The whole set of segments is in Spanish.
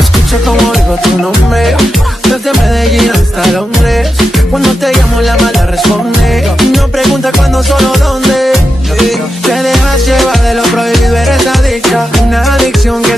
Escucha como digo tu nombre. Desde Medellín hasta Londres. Cuando te llamo la mala responde. No pregunta cuándo, solo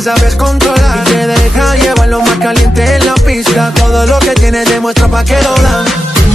sabes controlar. Y te deja llevar lo más caliente en la pista. Todo lo que tienes demuestra pa' que lo dan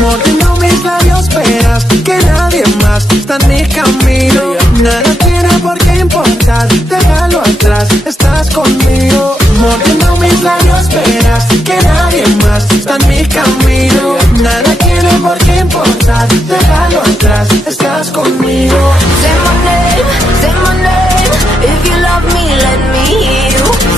Mordiendo mis labios verás que nadie más está en mi camino. Nada tiene por qué importar, déjalo atrás, estás conmigo. Mordiendo mis labios verás que nadie más está en mi camino. Nada tiene por qué importar, déjalo atrás, estás conmigo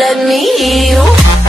let me hear you.